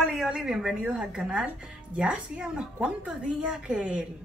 Hola, hola, bienvenidos al canal. Ya hacía unos cuantos días que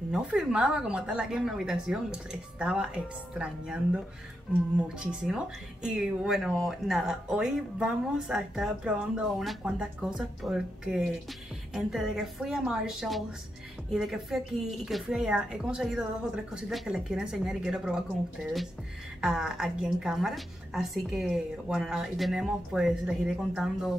no filmaba como tal aquí en mi habitación, los estaba extrañando muchísimo y bueno nada hoy vamos a estar probando unas cuantas cosas porque entre de que fui a Marshalls y de que fui aquí y que fui allá he conseguido dos o tres cositas que les quiero enseñar y quiero probar con ustedes uh, aquí en cámara. Así que bueno nada y tenemos pues les iré contando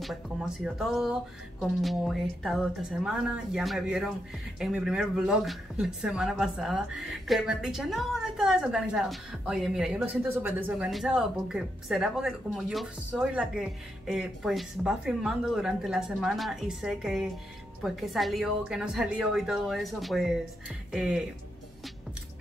pues cómo ha sido todo cómo he estado esta semana. Ya me vieron en mi primer vlog la semana pasada que me han dicho no no está desorganizado oye mira yo lo siento súper desorganizado porque será porque como yo soy la que eh, pues va filmando durante la semana y sé que pues que salió, que no salió y todo eso, pues eh,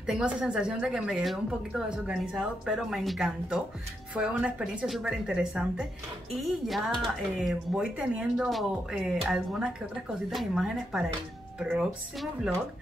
tengo esa sensación de que me quedó un poquito desorganizado, pero me encantó. Fue una experiencia súper interesante y ya eh, voy teniendo eh, algunas que otras cositas, imágenes para el próximo vlog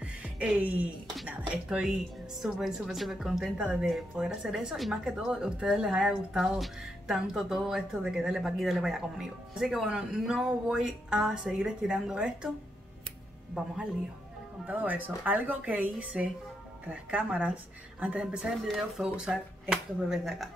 y nada, estoy súper, súper, súper contenta de poder hacer eso y más que todo a ustedes les haya gustado tanto todo esto de que dale para aquí, dale para allá conmigo. Así que bueno, no voy a seguir estirando esto, vamos al lío. Con todo eso, algo que hice tras cámaras antes de empezar el video fue usar estos bebés de acá.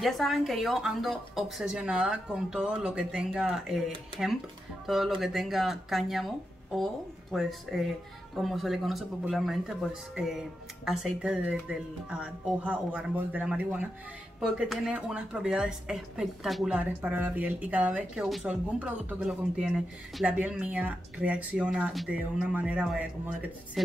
Ya saben que yo ando obsesionada con todo lo que tenga eh, hemp, todo lo que tenga cáñamo o pues eh, como se le conoce popularmente pues eh, aceite de, la hoja o árbol de la marihuana porque tiene unas propiedades espectaculares para la piel y cada vez que uso algún producto que lo contiene la piel mía reacciona de una manera vaya como de que se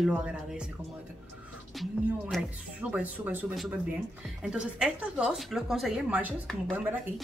lo agradece como de que like súper, súper, súper, súper bien. Entonces estos dos los conseguí en Marshalls, como pueden ver aquí.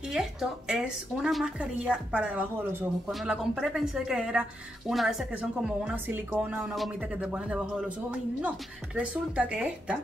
Y esto es una mascarilla para debajo de los ojos. Cuando la compré pensé que era una de esas que son como una silicona, una gomita que te pones debajo de los ojos. Y no, resulta que esta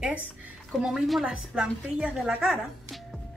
es como mismo las plantillas de la cara,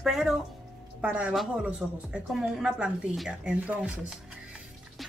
pero para debajo de los ojos. Es como una plantilla. Entonces...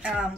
Ah,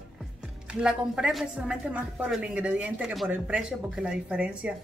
la compré precisamente más por el ingrediente que por el precio, porque la diferencia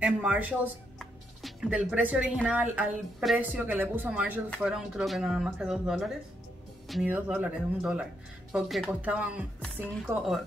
en Marshalls del precio original al precio que le puso Marshalls fueron creo que nada más que 2 dólares. Ni 2 dólares, un dólar. Porque costaban 5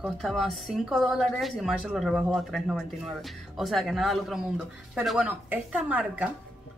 costaba 5 dólares y Marshalls lo rebajó a 3.99. O sea que nada al otro mundo. Pero bueno, esta marca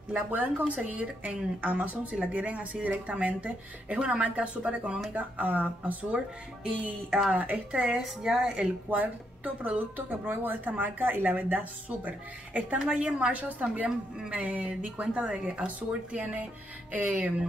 la pueden conseguir en Amazon si la quieren así directamente. Es una marca súper económica, uh, Azure. Y uh, este es ya el cuarto producto que pruebo de esta marca y la verdad súper. Estando allí en Marshalls también me di cuenta de que Azure tiene... Eh,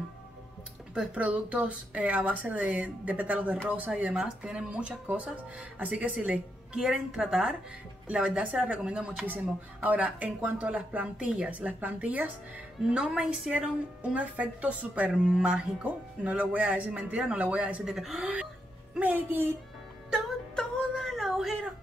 pues productos eh, a base de, de, pétalos de rosa y demás, tienen muchas cosas, así que si les quieren tratar, la verdad se las recomiendo muchísimo. Ahora, en cuanto a las plantillas, las plantillas no me hicieron un efecto súper mágico, no le voy a decir mentira, no le voy a decir de que ¡Ah! me quitó toda la ojera.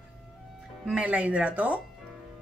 Me la hidrató,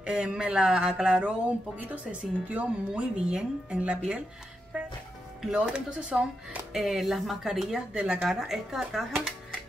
eh, me la aclaró un poquito, se sintió muy bien en la piel. lo otro entonces son eh, las mascarillas de la cara. Esta caja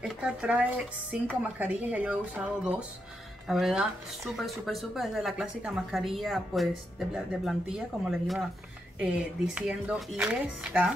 esta trae cinco mascarillas, ya yo he usado dos. La verdad, súper, súper, súper. Es de la clásica mascarilla, pues, de, plantilla, como les iba eh, diciendo. Y esta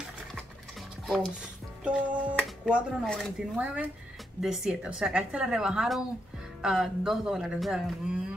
costó $4.99 de 7. O sea, a esta le rebajaron a 2 dólares. Mm,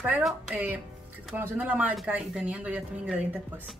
pero, eh, conociendo la marca y teniendo ya estos ingredientes, pues,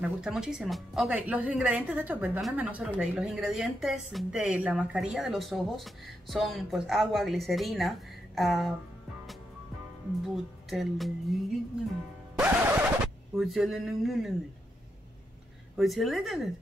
me gusta muchísimo. Ok, los ingredientes de esto, perdónenme, no se los leí. Los ingredientes de la mascarilla de los ojos son pues agua, glicerina, a botelin botelin botelin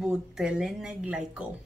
botelinoglycol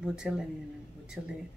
botelin botelin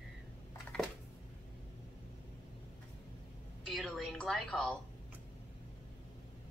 butylene glycol.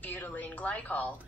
Butylene glycol.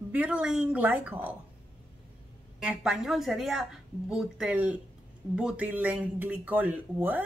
Butylene glycol. En español sería butel, butilenglicol. What?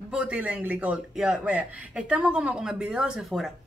Butilenglicol. Ya, vaya, estamos como con el video de Sephora.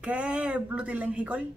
¿Qué es butilenglicol?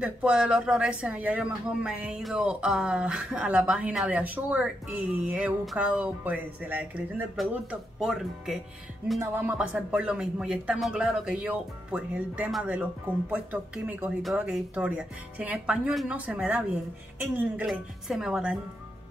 Después del horror ese, ya yo mejor me he ido a, la página de Ashore y he buscado pues la descripción del producto porque no vamos a pasar por lo mismo. Y estamos claros que yo, pues el tema de los compuestos químicos y toda aquella historia, si en español no se me da bien, en inglés se me va a dar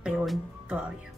peor todavía.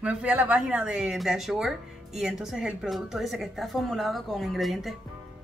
Me fui a la página de, de y entonces el producto dice que está formulado con ingredientes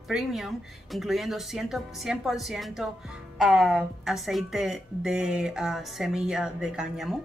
premium, incluyendo 100%, ah, aceite de uh, semilla de cáñamo,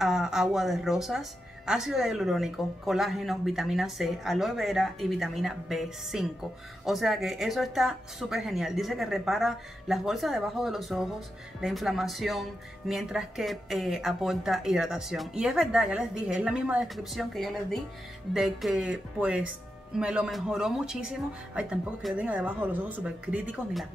uh, agua de rosas, ácido hialurónico, colágeno, vitamina C, aloe vera y vitamina B5. O sea que eso está súper genial. Dice que repara las bolsas debajo de los ojos, la inflamación, mientras que eh, aporta hidratación. Y es verdad, ya les dije, es la misma descripción que yo les di de que pues me lo mejoró muchísimo. Ay, tampoco es que yo tenga debajo de los ojos súper críticos ni las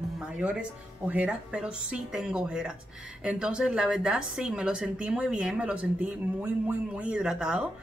mayores ojeras, pero sí tengo ojeras. Entonces, la verdad, sí, me lo sentí muy bien, me lo sentí muy, muy, muy hidratado.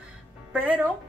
Pero,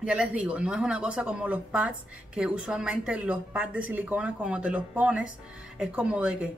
ya les digo, no es una cosa como los pads, que usualmente los pads de silicona, cuando te los pones, es como de que...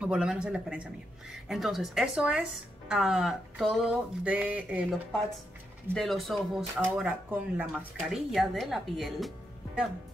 o por lo menos es la experiencia mía. Entonces, eso es ah, todo de eh, los pads de los ojos ahora con la mascarilla de la piel.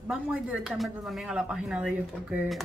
vamos a ir directamente también a la página de ellos porque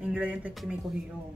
ingredientes químicos y yo no.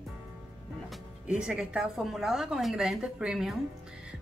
Y dice que está formulada con ingredientes premium,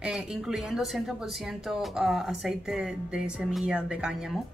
eh, incluyendo 100% ah, aceite de semilla de cáñamo,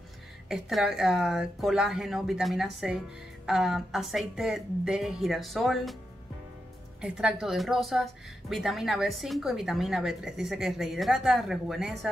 extra, ah, colágeno, vitamina C, ah, aceite de girasol, extracto de rosas, vitamina B5 y vitamina B3. Dice que rehidrata, rejuvenece,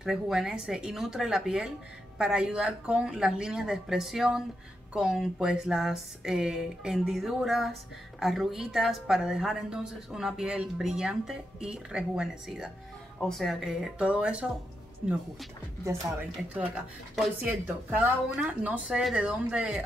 rejuvenece y nutre la piel para ayudar con las líneas de expresión, con pues las eh, hendiduras, arruguitas, para dejar entonces una piel brillante y rejuvenecida. O sea que todo eso nos gusta, ya saben, esto de acá. Por cierto, cada una, no sé de dónde...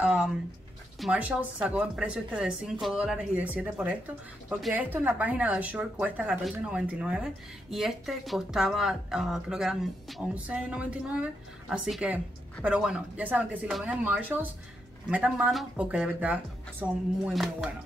Marshalls sacó el precio este de 5 dólares y de 7 por esto. Porque esto en la página de Short cuesta $14.99 y este costaba, ah, creo que eran $11.99. Así que, pero bueno, ya saben que si lo ven en Marshalls, metan mano porque de verdad son muy muy buenos.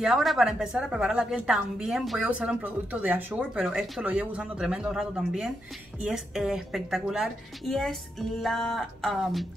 Y ahora para empezar a preparar la piel también voy a usar un producto de Ashore, pero esto lo llevo usando tremendo rato también y es espectacular. Y es la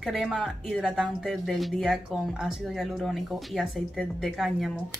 crema hidratante del día con ácido hialurónico y aceite de cáñamo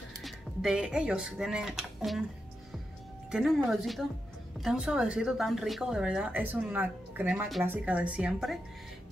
de ellos. Tienen un, tiene un olorcito tan suavecito, tan rico, de verdad. Es una crema clásica de siempre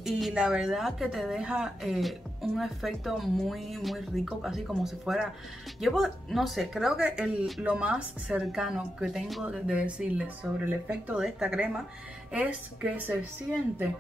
y la verdad que te deja eh, un efecto muy muy rico casi como si fuera yo no sé creo que el, lo más cercano que tengo de, decirles sobre el efecto de esta crema es que se siente.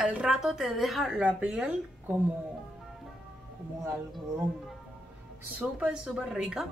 Al rato te deja la piel como como de algodón. Súper súper rica.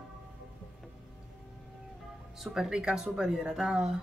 Súper rica súper hidratada.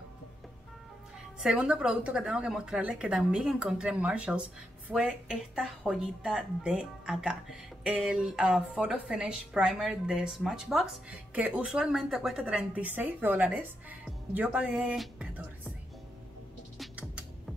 Segundo producto que tengo que mostrarles que también encontré en Marshalls fue esta joyita de acá. El uh, Photo Finish Primer de Smashbox que usualmente cuesta 36 dólares. Yo pagué 14.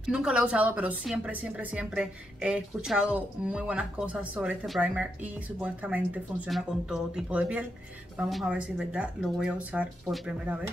Nunca lo he usado, pero siempre, siempre, siempre he escuchado muy buenas cosas sobre este primer y supuestamente funciona con todo tipo de piel. Vamos a ver si es verdad. Lo voy a usar por primera vez.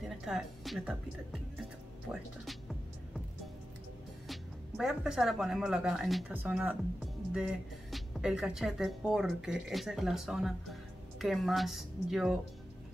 Tiene esta, esta aquí, esta puesta. Voy a empezar a ponérmelo acá en esta zona de el cachete porque esa es la zona que más yo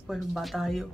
pues batallo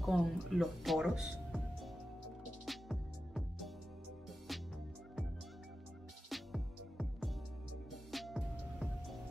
con los poros.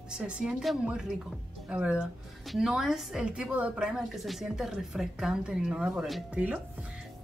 Se siente muy rico, la verdad. No es el tipo de primer que se siente refrescante ni nada por el estilo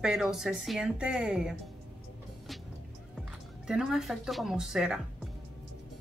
pero se siente... Tiene un efecto como cera.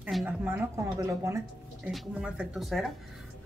En las manos cuando te lo pones es como un efecto cera.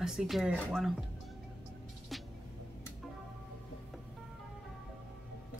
Así que, bueno.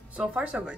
So far so good.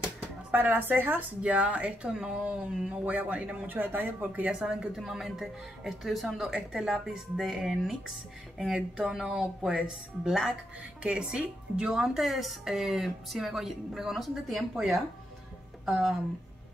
Para las cejas ya esto no, no voy a ir en mucho detalle porque ya saben que últimamente estoy usando este lápiz de NYX en el tono pues black. Que sí, yo antes, eh, si me, conocen de tiempo ya,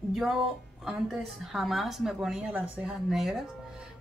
yo antes jamás me ponía las cejas negras,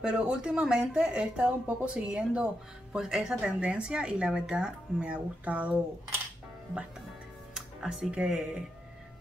pero últimamente he estado un poco siguiendo pues esa tendencia y la verdad me ha gustado bastante. Así que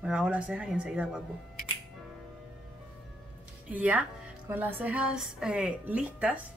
me hago las cejas y enseguida vuelvo. Y ya con las cejas eh, listas,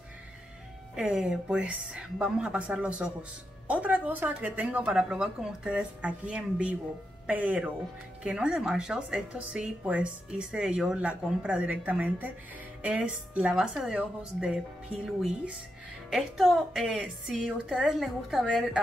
eh, pues vamos a pasar los ojos. Otra cosa que tengo para probar con ustedes aquí en vivo, pero que no es de Marshalls, esto sí, pues hice yo la compra directamente, es la base de ojos de P. Louise. Esto, eh, si a ustedes les gusta ver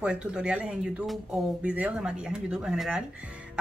pues tutoriales en YouTube o videos de maquillaje en YouTube en general,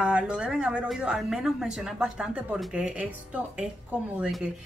Ah, lo deben haber oído al menos mencionar bastante porque esto es como de que,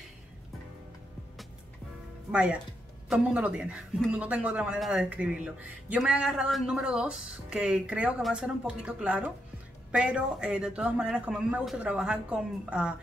vaya, todo el mundo lo tiene, no tengo otra manera de describirlo. Yo me he agarrado el número 2 que creo que va a ser un poquito claro, pero eh, de todas maneras como a mí me gusta trabajar con uh,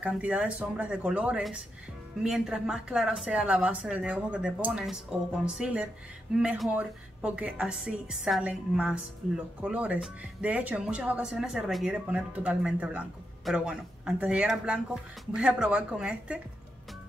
cantidad de sombras de colores, mientras más clara sea la base de ojo que te pones o concealer, mejor porque así salen más los colores. De hecho, en muchas ocasiones se requiere poner totalmente blanco. Pero bueno, antes de llegar al blanco, voy a probar con este.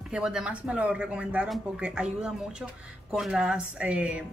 Que los demás me lo recomendaron porque ayuda mucho con las eh,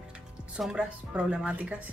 sombras problemáticas.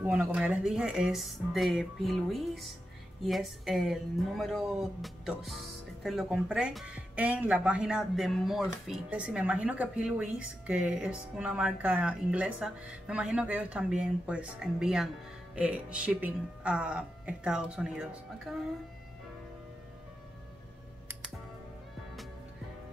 Y bueno, como ya les dije, es de P. Louise y es el número 2 lo compré en la página de Morphe. Si me imagino que P. Louise, que es una marca inglesa, me imagino que ellos también pues envían eh, shipping a Estados Unidos. Acá.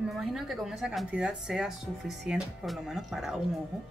Me imagino que con esa cantidad sea suficiente por lo menos para un ojo.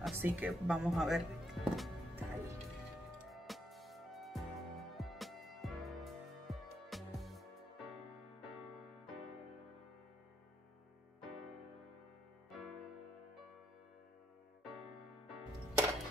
Así que vamos a ver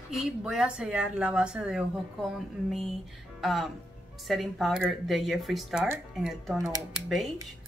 Y voy a sellar la base de ojos con mi um, setting powder de Jeffree Star en el tono beige.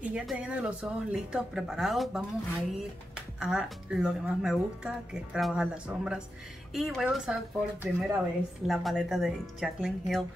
Y ya teniendo los ojos listos, preparados, vamos a ir a lo que más me gusta, que es trabajar las sombras. Y voy a usar por primera vez la paleta de Jacqueline Hill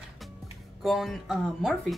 con uh, Morphe.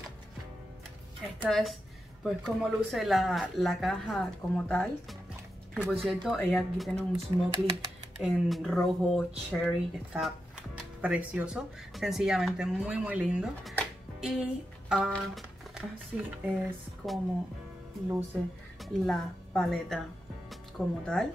Esta es pues como luce la, la caja como tal. Que por cierto, ella aquí tiene un smoky en rojo cherry que está precioso. Sencillamente muy muy lindo. Y uh, así es como luce la paleta como tal.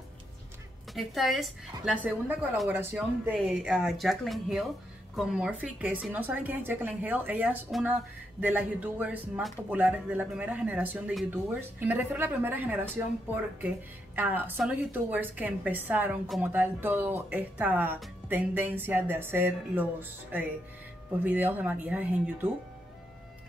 Esta es la segunda colaboración de uh, Jacqueline Hill con Morphe, que si no saben quién es Jacqueline Hill, ella es una de las youtubers más populares de la primera generación de youtubers. Y me refiero a la primera generación porque uh, son los youtubers que empezaron como tal toda esta tendencia de hacer los eh, pues videos de maquillaje en YouTube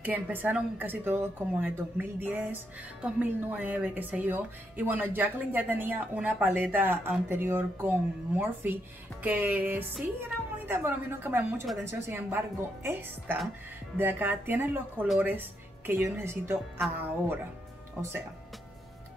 que empezaron casi todos como en el 2010, 2009, qué sé yo. Y bueno, Jacqueline ya tenía una paleta anterior con Morphe que sí era bonita, pero a mí no cambia mucho la atención. Sin embargo, esta de acá tiene los colores que yo necesito ahora. O sea,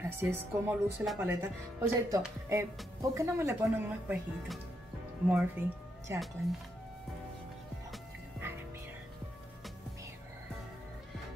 así es como luce la paleta. Por cierto, eh, ¿por qué no me le ponen un espejito? Morphe, Jacqueline.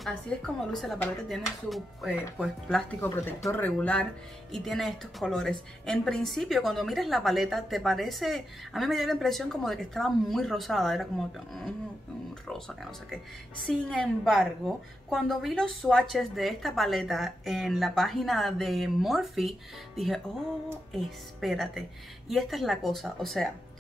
Así es como luce la paleta, tiene su eh, pues, plástico protector regular y tiene estos colores. En principio, cuando miras la paleta, te parece, a mí me dio la impresión como de que estaba muy rosada, era como que un rosa, que no sé qué. Sin embargo, cuando vi los swatches de esta paleta en la página de Morphe, dije, oh, espérate. Y esta es la cosa, o sea,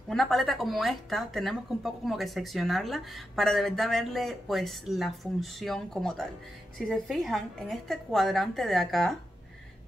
una paleta como esta tenemos que un poco como que seccionarla para de verdad verle pues la función como tal. Si se fijan en este cuadrante de acá,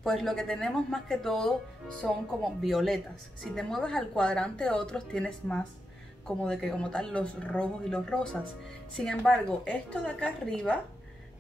pues lo que tenemos más que todo son como violetas. Si te mueves al cuadrante otros tienes más como de que como tal los rojos y los rosas. Sin embargo, esto de acá arriba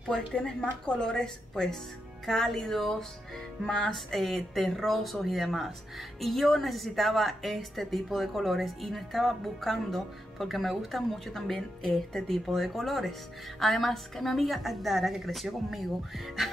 pues tienes más colores pues cálidos, más eh, terrosos y demás. Y yo necesitaba este tipo de colores y me estaba buscando porque me gustan mucho también este tipo de colores. Además que mi amiga Adara, que creció conmigo,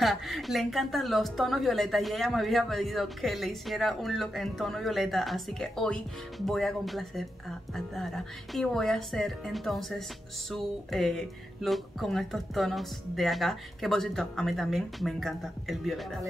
le encantan los tonos violetas y ella me había pedido que le hiciera un look en tono violeta, así que hoy voy a complacer a Adara y voy a hacer entonces su eh, look con estos tonos de acá, que por cierto a mí también me encanta el violeta.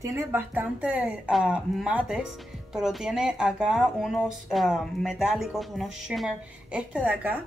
Tiene bastante uh, mates, pero tiene acá unos uh, metálicos, unos shimmer. Este de acá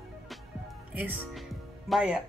es, vaya,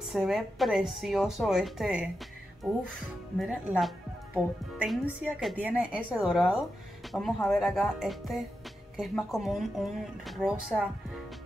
se ve precioso este. Uff, mira la potencia que tiene ese dorado. Vamos a ver acá este que es más como un, un rosa,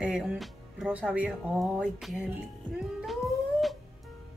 eh, un rosa viejo. ¡Ay, qué lindo!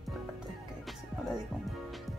Espérate, que si no le digo,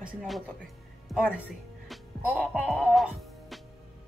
casi no lo toqué. Ahora sí. ¡Oh!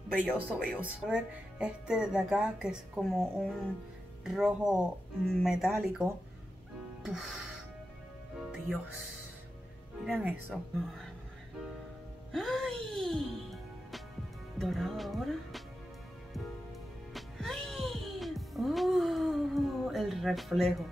Belloso, belloso. A ver, este de acá que es como un rojo metálico. Dios. Miren eso. ¡Ay! Dorado ahora. ¡Ay! Uh, el reflejo.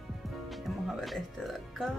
Vamos a ver este de acá.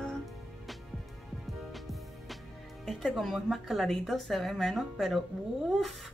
Este como es más clarito se ve menos, pero uff.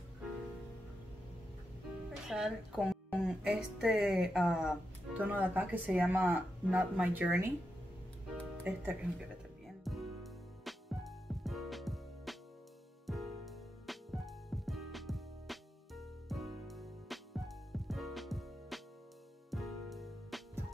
Con este uh, tono de acá que se llama Not My Journey. Este que es bien.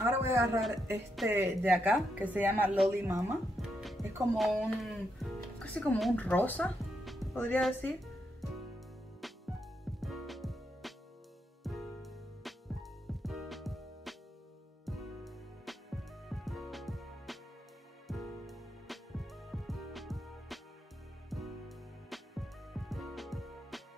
Ahora voy a agarrar este de acá que se llama Lolly Mama. Es como un casi como un rosa, podría decir.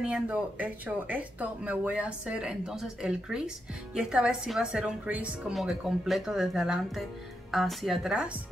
Teniendo hecho esto, me voy a hacer entonces el crease. Y esta vez sí va a ser un crease como que completo desde adelante hacia atrás.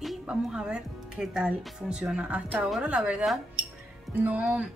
Y vamos a ver qué tal funciona. Hasta ahora la verdad no,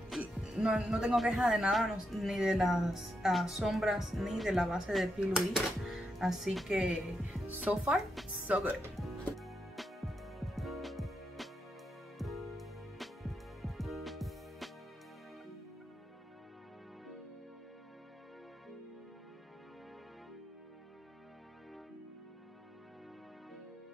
no, tengo queja de nada, ni de las sombras, ni de la base de P. Así que, so far, so good.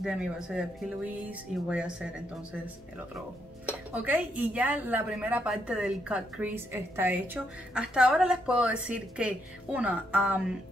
De mi base de P. Louise y voy a hacer entonces el otro ojo. Ok, y ya la primera parte del cut crease está hecho. Hasta ahora les puedo decir que, una,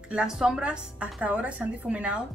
las sombras hasta ahora se han difuminado.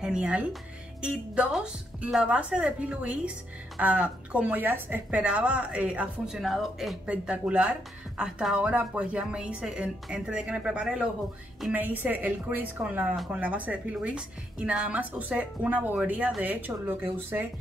Genial. Y dos, la base de P. Louise, ah, como ya esperaba, eh, ha funcionado espectacular. Hasta ahora pues ya me hice, entre de que me preparé el ojo y me hice el crease con la, con la base de P. Louise. Y nada más usé una bobería, de hecho lo que usé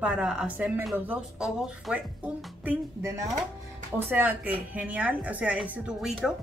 para hacerme los dos ojos fue un tint de nada. O sea que genial, o sea ese tubito,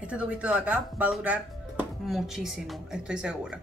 este tubito de acá va a durar muchísimo, estoy segura.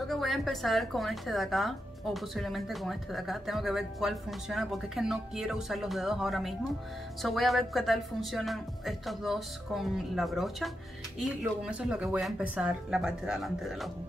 Creo que voy a empezar con este de acá o posiblemente con este de acá. Tengo que ver cuál funciona porque es que no quiero usar los dedos ahora mismo. So voy a ver qué tal funcionan estos dos con la brocha y luego con eso es lo que voy a empezar la parte de adelante del ojo.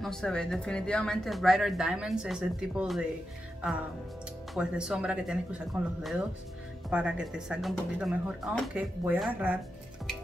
No, se ve. Definitivamente Brighter Diamonds es el tipo de, ah, pues de sombra que tienes que usar con los dedos para que te salga un poquito mejor. Aunque voy a agarrar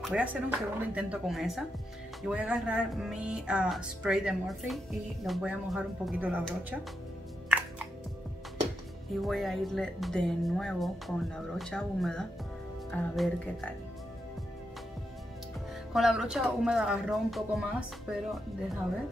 Voy a hacer un segundo intento con esa. Y voy a agarrar mi ah, spray de Morphe y los voy a mojar un poquito la brocha. Y voy a irle de nuevo con la brocha húmeda A ver qué tal. Con la brocha húmeda agarró un poco más, pero deja ver.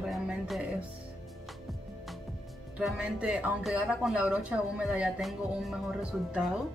realmente es... Realmente, aunque agarra con la brocha húmeda ya tengo un mejor resultado.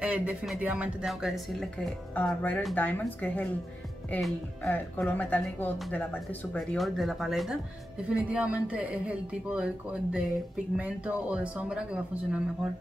Eh, definitivamente tengo que decirles que uh, Rider Diamonds, que es el, el eh, color metálico de la parte superior de la paleta, definitivamente es el tipo de, de pigmento o de sombra que va a funcionar mejor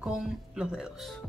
con los dedos.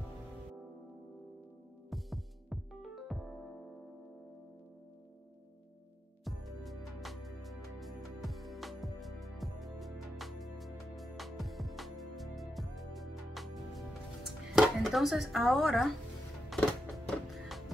Entonces ahora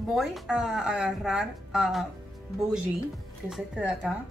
voy a agarrar a Bougie, que es este de acá,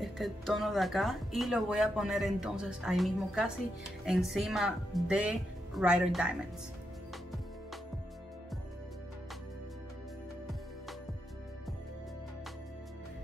este tono de acá, y lo voy a poner entonces ahí mismo casi encima de Rider Diamonds.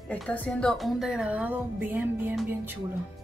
Está haciendo un degradado bien, bien, bien chulo.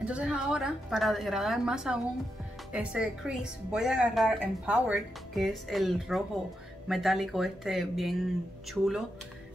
Entonces ahora, para degradar más aún ese crease, voy a agarrar Empowered, que es el rojo metálico este bien chulo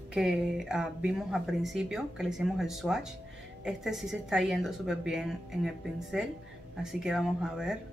que ah, vimos al principio, que le hicimos el swatch. Este sí se está yendo súper bien en el pincel, así que vamos a ver.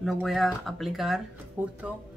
Lo voy a aplicar justo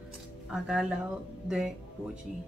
acá al lado de Fuji.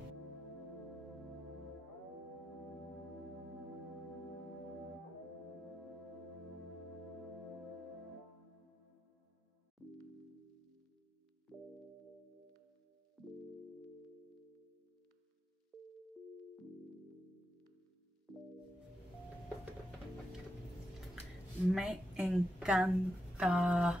Encanta.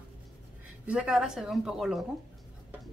Yo sé que ahora se ve un poco loco,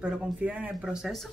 pero confía en el proceso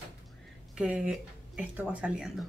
que esto va saliendo.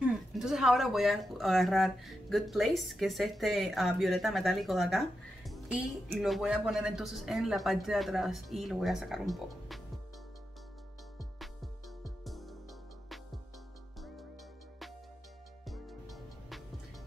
Mm, entonces ahora voy a agarrar Good Place, que es este ah, violeta metálico de acá, y lo voy a poner entonces en la parte de atrás y lo voy a sacar un poco.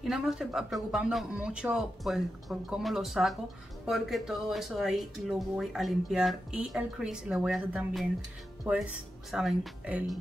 y no me estoy preocupando mucho pues por cómo lo saco porque todo eso de ahí lo voy a limpiar y el crease le voy a hacer también pues saben el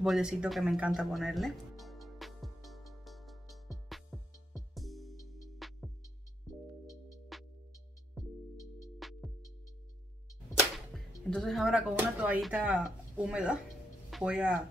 bordecito que me encanta ponerle entonces ahora con una toallita húmeda voy a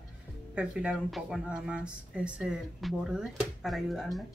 perfilar un poco nada más ese borde para ayudarme.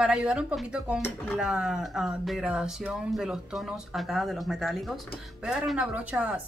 Para ayudar un poquito con la ah, degradación de los tonos acá de los metálicos, voy a agarrar una brocha,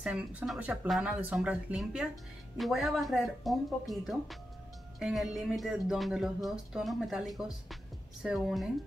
una brocha plana de sombras limpias y voy a barrer un poquito en el límite donde los dos tonos metálicos se unen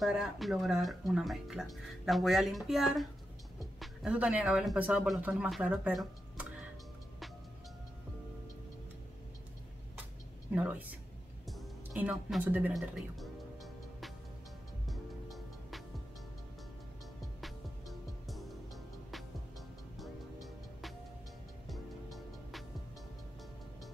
para lograr una mezcla. Las voy a limpiar. Eso tenía que haber empezado por los tonos más claros, pero no lo hice. Y no, no soy de Pinar del Río.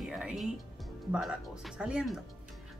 y ahí va la cosa saliendo.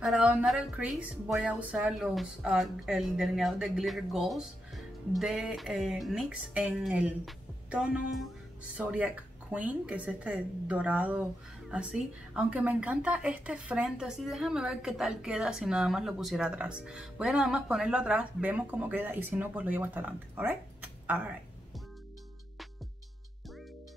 Para adornar el crease voy a usar los, ah, el delineador de Glitter Goals de eh, NYX en el tono Zodiac Queen, que es este dorado así. Aunque me encanta este frente así, déjame ver qué tal queda si nada más lo pusiera atrás. Voy a nada más ponerlo atrás, vemos cómo queda y si no pues lo llevo hasta adelante. Alright? Alright.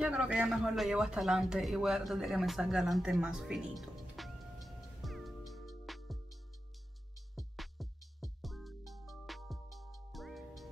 Yo creo que ya mejor lo llevo hasta adelante y voy a tratar de que me salga adelante más finito.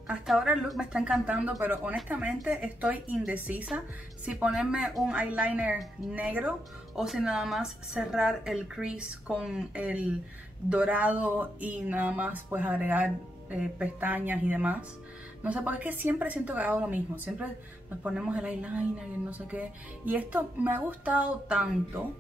hasta ahora el look me está encantando, pero honestamente estoy indecisa si ponerme un eyeliner negro o si nada más cerrar el crease con el dorado y nada más pues agregar eh, pestañas y demás. No sé, porque es que siempre siento que hago lo mismo. Siempre nos ponemos el eyeliner y no sé qué. Y esto me ha gustado tanto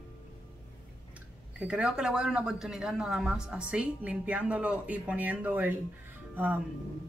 que creo que le voy a dar una oportunidad nada más así, limpiándolo y poniendo el... Um,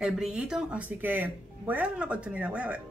el brillito, así que voy a dar una oportunidad, voy a ver.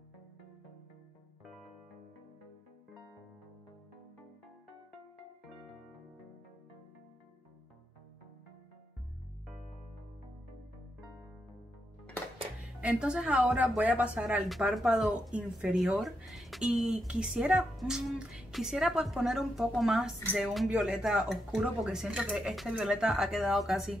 Entonces ahora voy a pasar al párpado inferior y quisiera, mm, quisiera pues poner un poco más de un violeta oscuro porque siento que este violeta ha quedado casi,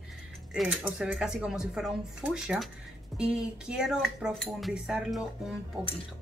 eh, o se ve casi como si fuera un fuchsia y quiero profundizarlo un poquito.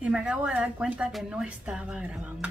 Y me acabo de dar cuenta que no estaba grabando.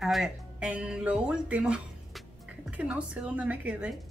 A ver, en lo último, que no sé dónde me quedé.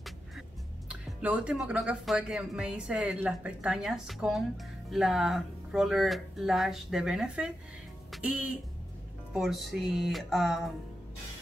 Lo último creo que fue que me hice las pestañas con la Roller Lash de Benefit. Y por si uh,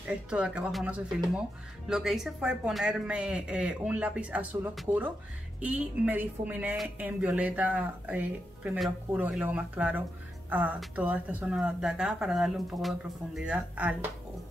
esto de acá abajo no se filmó, lo que hice fue ponerme eh, un lápiz azul oscuro y me difuminé en violeta eh, primero oscuro y luego más claro a toda esta zona de acá para darle un poco de profundidad al ojo.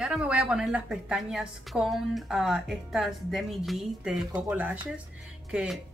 Y ahora me voy a poner las pestañas con uh, estas Demi G de Coco Lashes que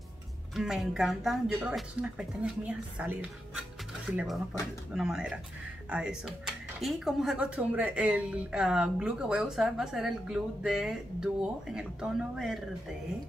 me encantan. Yo creo que estas son las pestañas mías salidas, si le podemos poner de una manera a eso. Y como de costumbre, el uh, glue que voy a usar va a ser el glue de Duo en el tono verde.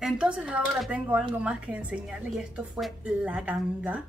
Entonces ahora tengo algo más que enseñarles y esto fue la ganga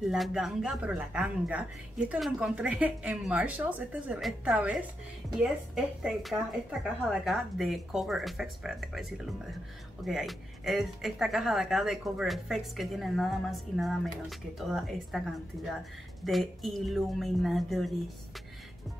la ganga, pero la ganga. Y esto lo encontré en Marshalls esta, esta vez. Y es este, esta caja de acá de Cover Effects. Espérate, voy a decir el Ok, ahí. Es esta caja de acá de Cover Effects que tiene nada más y nada menos que toda esta cantidad de iluminadores.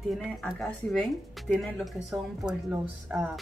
Tiene acá, si ven, tiene lo que son pues los uh,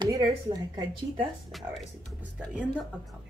glitters, las escarchitas. A ver si se está viendo. Acá,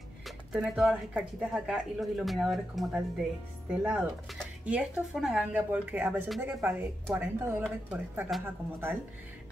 tiene todas las escarchitas acá y los iluminadores como tal de este lado. Y esto fue una ganga porque a pesar de que pagué 40 dólares por esta caja como tal,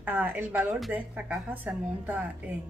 uh, el valor de esta caja se monta en,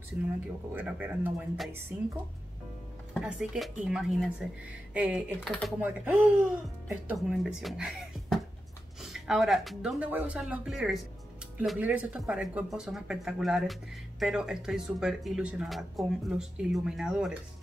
si no me equivoco, creo que eran 95 Así que imagínense, eh, esto fue como de que, ¡Oh! esto es una inversión. Ahora, ¿dónde voy a usar los glitters? Los glitters estos para el cuerpo son espectaculares, pero estoy súper ilusionada con los iluminadores.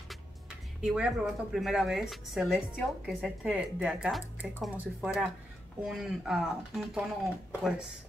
Y voy a probar por primera vez Celestial, que es este de acá, que es como si fuera un, ah, un tono, pues,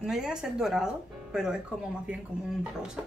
no llega a ser dorado, pero es como más bien como un rosa.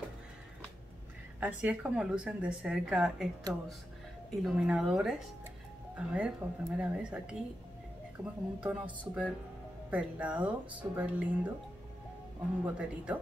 Así es como lucen de cerca estos iluminadores. A ver, por primera vez aquí, es como, como un tono súper perlado, súper lindo. Un goterito.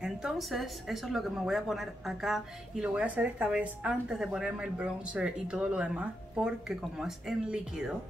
Entonces, eso es lo que me voy a poner acá y lo voy a hacer esta vez antes de ponerme el bronzer y todo lo demás porque como es en líquido,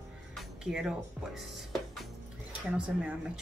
quiero pues que no se me, me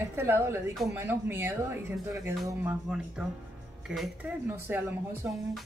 Este lado le di con menos miedo y siento que quedó más bonito que este. No sé, a lo mejor son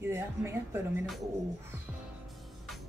ideas mías, pero miren, uff,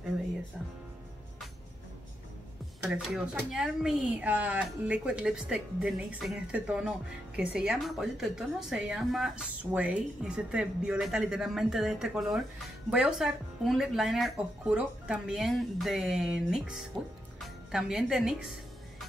qué belleza. Precioso. Acompañar mi uh, liquid lipstick de NYX en este tono que se llama, por cierto, el tono se llama Sway es este violeta literalmente de este color. Voy a usar un lip liner oscuro también de NYX, también de NYX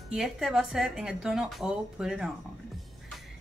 y este va a ser en el tono Oh Put It On.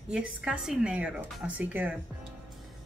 Y es casi negro, así que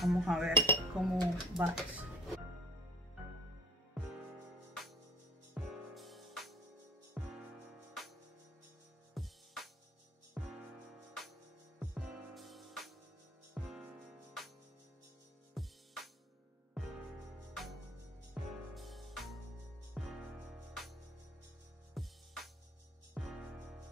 vamos a ver cómo va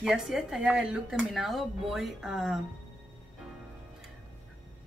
Y así está ya el look terminado. Voy a...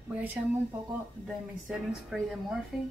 Voy a echarme un poco de mi setting spray de Morphe.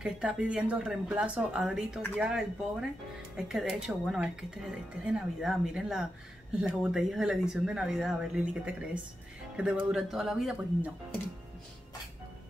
Que está pidiendo reemplazo a gritos ya el pobre. Es que de hecho, bueno, es que este, este es de Navidad. Miren la, las botellas de la edición de Navidad. A ver, Lili, ¿qué te crees? ¿Que te va a durar toda la vida? Pues no.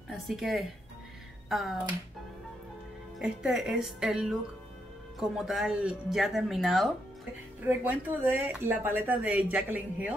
Así que... ah, este es el look como tal ya terminado. Recuento de la paleta de Jacqueline Hill.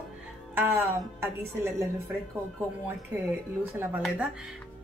Ah, aquí se les, refresco cómo es que luce la paleta.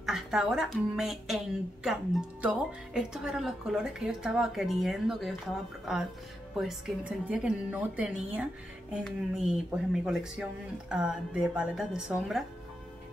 Hasta ahora me encantó. Estos eran los colores que yo estaba queriendo, que yo estaba ah, pues que sentía que no tenía en mi, pues, en mi colección ah, de paletas de sombra.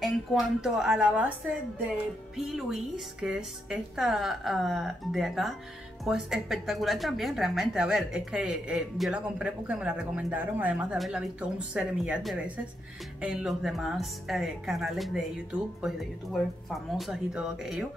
En cuanto a la base de P. Louise, que es esta ah, de acá, pues espectacular también realmente. A ver, es que eh, yo la compré porque me la recomendaron, además de haberla visto un millar de veces en los demás eh, canales de YouTube, pues de youtubers famosas y todo aquello.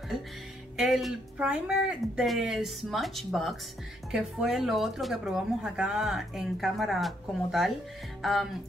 El primer de Smudgebox, que fue lo otro que probamos acá en cámara como tal, um,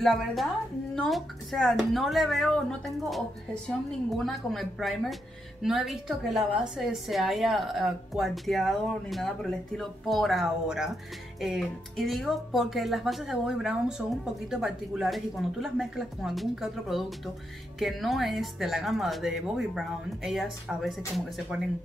la verdad no, o sea, no le veo, no tengo objeción ninguna con el primer. No he visto que la base se haya uh, cuarteado ni nada por el estilo por ahora. Eh, y digo porque las bases de Bobbi Brown son un poquito particulares y cuando tú las mezclas con algún que otro producto que no es de la gama de Bobbi Brown, ellas a veces como que se ponen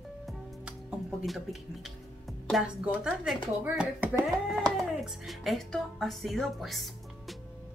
un poquito piquismiqui. Las gotas de Cover FX. Esto ha sido pues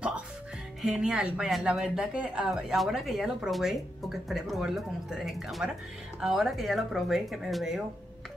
puff, genial. Vaya, la verdad que ahora que ya lo probé, porque esperé probarlo con ustedes en cámara, ahora que ya lo probé, que me veo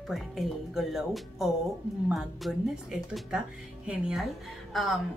pues el glow, oh my goodness, esto está genial. Um,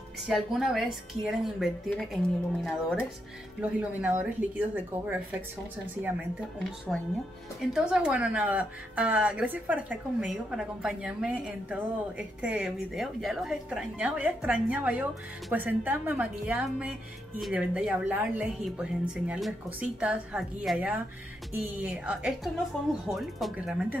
si alguna vez quieren invertir en iluminadores, los iluminadores líquidos de Cover FX son sencillamente un sueño. Entonces, bueno, nada, uh, gracias por estar conmigo, por acompañarme en todo este video. Ya los extrañaba, ya extrañaba yo pues sentarme, maquillarme y de verdad ya hablarles y pues enseñarles cositas aquí y allá. Y uh, esto no fue un haul, porque realmente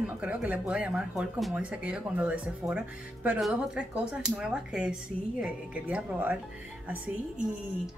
no creo que le pueda llamar haul como dice aquello con lo de Sephora, pero dos o tres cosas nuevas que sí eh, quería probar así y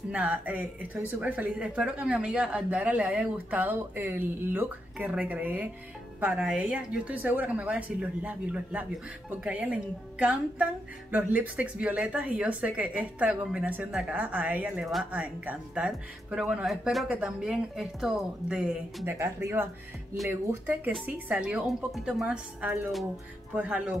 nada, eh, estoy súper feliz. Espero que a mi amiga Adara le haya gustado el look que recreé para ella. Yo estoy segura que me va a decir los labios, los labios, porque a ella le encantan los lipsticks violetas y yo sé que esta combinación de acá a ella le va a encantar. Pero bueno, espero que también esto de, de acá arriba le guste, que sí, salió un poquito más a lo, pues a lo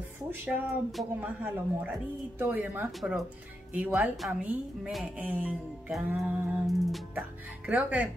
fuchsia, un poco más a lo moradito y demás, pero igual a mí me encanta. Creo que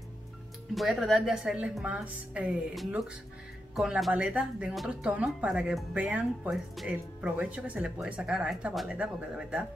voy a tratar de hacerles más eh, looks con la paleta de en otros tonos para que vean pues el provecho que se le puede sacar a esta paleta porque de verdad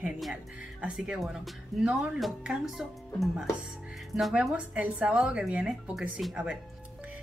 genial. Así que bueno, no los canso más. Nos vemos el sábado que viene porque sí, a ver,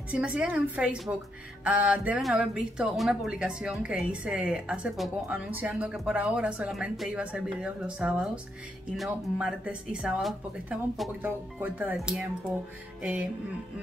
si me siguen en Facebook, uh, deben haber visto una publicación que hice hace poco anunciando que por ahora solamente iba a hacer videos los sábados y no martes y sábados porque estaba un poquito corta de tiempo. Eh,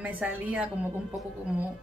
me salía como un poco como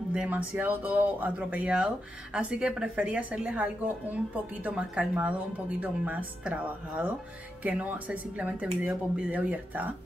demasiado todo atropellado así que preferí hacerles algo un poquito más calmado un poquito más trabajado que no hacer simplemente video por video y ya está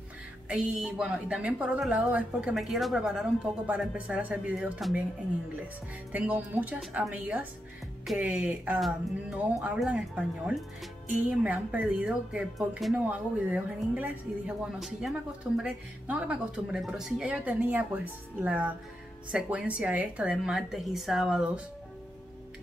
y bueno, y también por otro lado es porque me quiero preparar un poco para empezar a hacer videos también en inglés. Tengo muchas amigas que ah, no hablan español y me han pedido que por qué no hago videos en inglés y dije bueno si ya me acostumbré, no que me acostumbré, pero si ya yo tenía pues la secuencia esta de martes y sábados,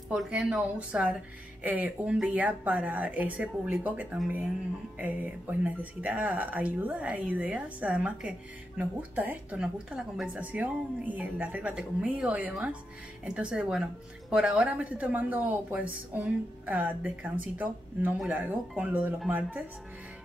¿por qué no usar eh, un día para ese público que también eh, pues necesita ayuda e ideas? Además que nos gusta esto, nos gusta la conversación y el arréglate conmigo y demás. Entonces, bueno, por ahora me estoy tomando pues un ah, descansito no muy largo con lo de los martes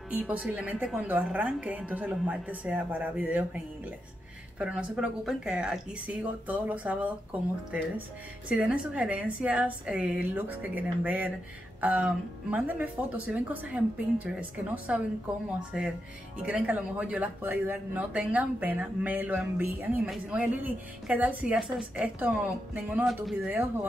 y posiblemente cuando arranque entonces los martes sea para videos en inglés pero no se preocupen que aquí sigo todos los sábados con ustedes. Si tienen sugerencias, eh, looks que quieren ver, Um, mándenme fotos si ven cosas en Pinterest que no saben cómo hacer y creen que a lo mejor yo las puedo ayudar, no tengan pena, me lo envían y me dicen, oye Lili, ¿qué tal si haces esto en uno de tus videos o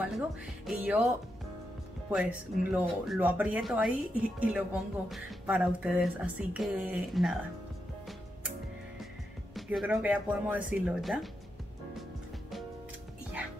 algo? Y yo pues lo, lo aprieto ahí y lo pongo para ustedes. Así que nada, yo creo que ya podemos decirlo, ¿verdad? Y ya.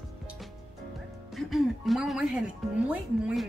Muy, muy genial, muy, muy